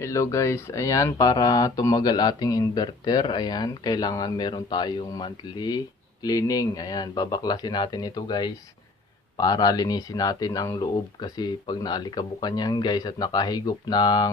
Hello guys, ayan para tumagal ating inverter, ayan, kailangan meron tayong monthly cleaning. Ayan, babaklasin natin ito guys para linisin natin ang loob kasi pag naalikabukan yan guys at nakahigop ng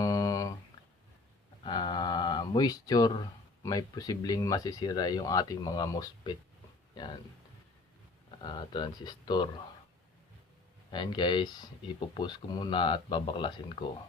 ah, moisture, may posibleng masisira yung ating mga MOSFET. Yan. Ah, transistor. Ayan guys, ipupost ko muna at babaklasin ko.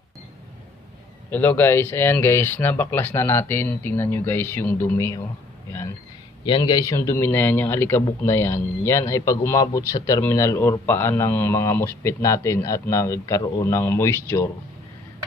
Hello guys, ayan guys, nabaklas na natin. Tingnan nyo guys yung dumi oh. Yan. Yan guys yung dumi na yan, yung alikabok na yan. Yan ay pag umabot sa terminal or paan ng mga MOSFET natin at nagkaroon ng moisture.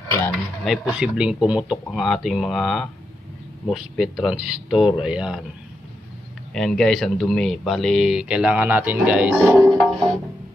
Yan, may posibleng pumutok ang ating mga MOSFET transistor. Ayan. Ayan guys, ang dumi. Bali, kailangan natin guys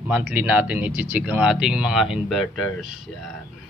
monthly natin i-check ang ating mga inverters. Yan.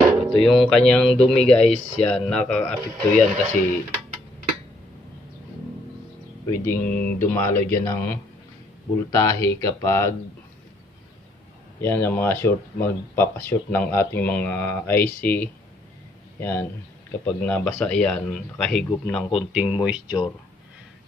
Ito yung kanyang dumi guys. Yan, nakaka-apekto yan kasi pwedeng dumalo dyan ng voltahe kapag yan ang mga short magpapashort ng ating mga IC yan kapag nabasa yan nakahigop ng konting moisture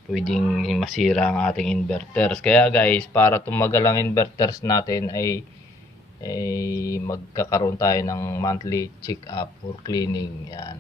pwedeng masira ang ating inverters kaya guys para tumagal ang inverters natin ay ay magkakaroon tayo ng monthly check up or cleaning yan.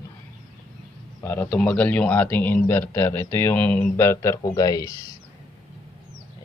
Para tumagal yung ating inverter. Ito yung inverter ko guys.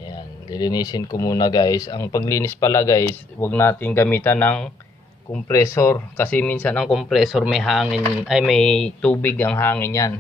Ayan lilinisin ko muna guys. Ang paglinis pala guys wag natin gamitan ng compressor. Kasi minsan ang compressor may hangin ay may tubig ang hangin yan.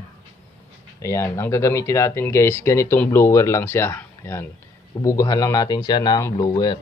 Ayan ang gagamitin natin guys ganitong blower lang siya. Ayan bubugahan lang natin siya ng blower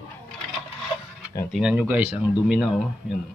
Ayan, tingnan nyo guys, ang dumi na oh. Yan.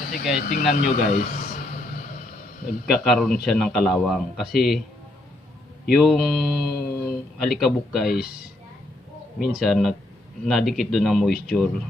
Kasi guys, tingnan nyo guys. Nagkakaroon siya ng kalawang. Kasi yung alikabok guys, minsan nag, nadikit doon ng moisture.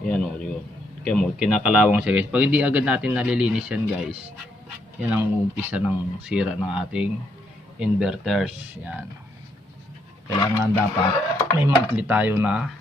Yan oh, yun. Mo, kinakalawang siya guys. Pag hindi agad natin nalilinis yan guys, yan ang umpisa ng sira ng ating inverters. Yan. Kailangan dapat may monthly tayo na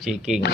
checking.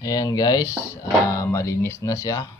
Ayan guys, ah, malinis na siya.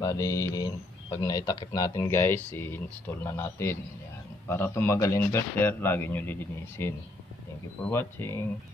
Bali, pag naitakip natin guys, i-install na natin. Yan. Para tumagal inverter, lagi nyo lilinisin. Thank you for watching.